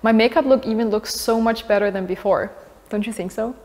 My makeup look even looks so much better than before. Don't you think so?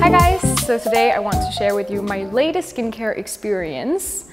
Hi guys! So today I want to share with you my latest skincare experience.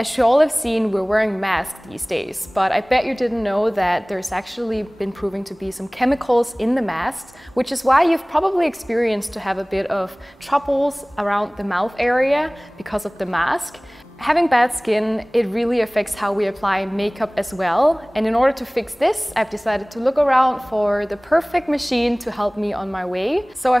As you all have seen, we're wearing masks these days, but I bet you didn't know that there's actually been proving to be some chemicals in the masks, which is why you've probably experienced to have a bit of troubles around the mouth area because of the mask. Having bad skin, it really affects how we apply makeup as well. And in order to fix this, I've decided to look around for the perfect machine to help me on my way. So I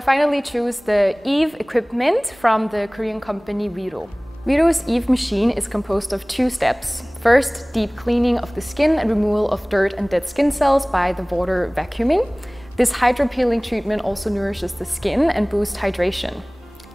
finally choose the Eve equipment from the Korean company Viro. Viro's Eve machine is composed of two steps. First, deep cleaning of the skin and removal of dirt and dead skin cells by the water vacuuming. This hydropeeling treatment also nourishes the skin and boosts hydration.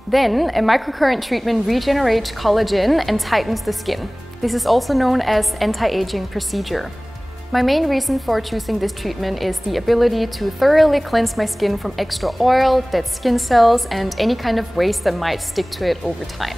Then, a microcurrent treatment regenerates collagen and tightens the skin. This is also known as anti-aging procedure. My main reason for choosing this treatment is the ability to thoroughly cleanse my skin from extra oil, dead skin cells, and any kind of waste that might stick to it over time.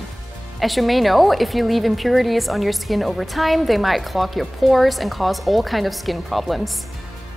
As you may know, if you leave impurities on your skin over time, they might clog your pores and cause all kind of skin problems.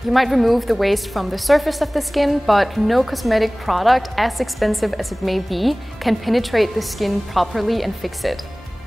You might remove the waste from the surface of the skin, but no cosmetic product, as expensive as it may be, can penetrate the skin properly and fix it.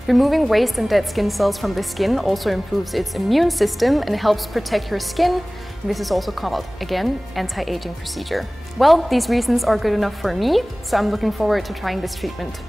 Removing waste and dead skin cells from the skin also improves its immune system and helps protect your skin. This is also called, again, anti-aging procedure. Well, these reasons are good enough for me, so I'm looking forward to trying this treatment.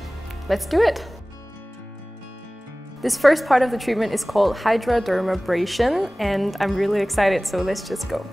Let's do it! This first part of the treatment is called hydrodermabrasion and I'm really excited, so let's just go.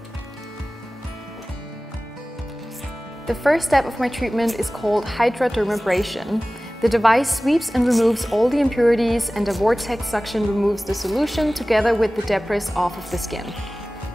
The first step of my treatment is called hydrodermabrasion. The device sweeps and removes all the impurities and a vortex suction removes the solution together with the debris off of the skin.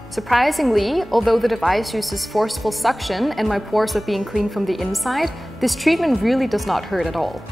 Surprisingly, although the device uses forceful suction and my pores are being cleaned from the inside, this treatment really does not hurt at all.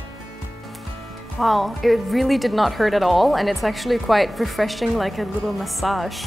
Wow, it really did not hurt at all and it's actually quite refreshing like a little massage.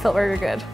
Felt very good.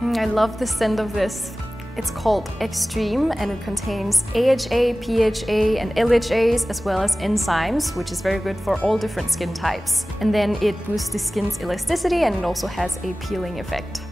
Mm, I love the scent of this. It's called Extreme and it contains AHA, PHA and LHAs as well as enzymes, which is very good for all different skin types. And then it boosts the skin's elasticity and it also has a peeling effect.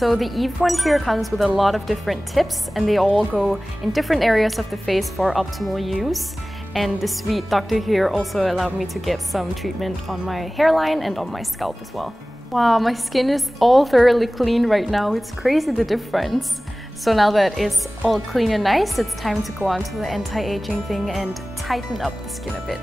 So the Eve one here comes with a lot of different tips and they all go in different areas of the face for optimal use. And the sweet doctor here also allowed me to get some treatment on my hairline and on my scalp as well. Wow, my skin is all thoroughly clean right now. It's crazy the difference. So now that it's all clean and nice, it's time to go on to the anti-aging thing and tighten up the skin a bit.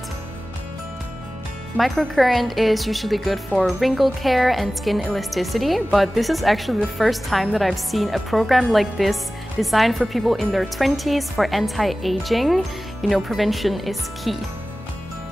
Microcurrent is usually good for wrinkle care and skin elasticity, but this is actually the first time that I've seen a program like this designed for people in their 20s for anti-aging. You know, prevention is key.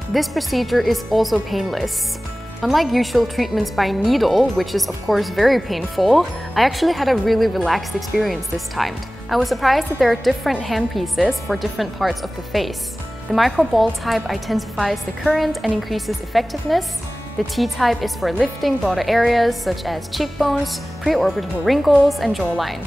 This procedure is also painless. Unlike usual treatments by needle, which is of course very painful, I actually had a really relaxed experience this time. I was surprised that there are different handpieces for different parts of the face. The microball type intensifies the current and increases effectiveness. The T-type is for lifting broader areas such as cheekbones, periorbital wrinkles, and jawline.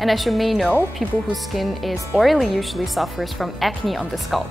And as you may know, people whose skin is oily usually suffers from acne on the scalp.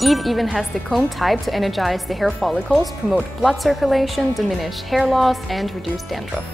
Eve even has the comb type to energize the hair follicles, promote blood circulation, diminish hair loss, and reduce dandruff.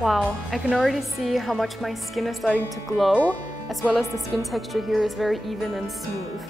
Wow, I can already see how much my skin is starting to glow, as well as the skin texture here is very even and smooth.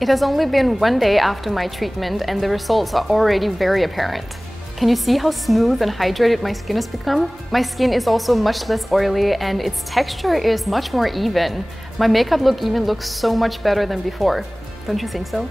It has only been one day after my treatment and the results are already very apparent. Can you see how smooth and hydrated my skin has become? My skin is also much less oily and its texture is much more even. My makeup look even looks so much better than before. Don't you think so?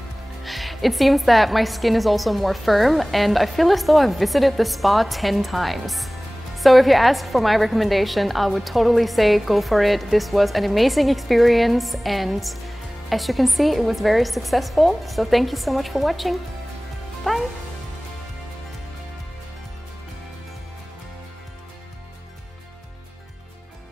it seems that my skin is also more firm and I feel as though I've visited the spa 10 times. So if you ask for my recommendation, I would totally say go for it. This was an amazing experience and as you can see, it was very successful. So thank you so much for watching.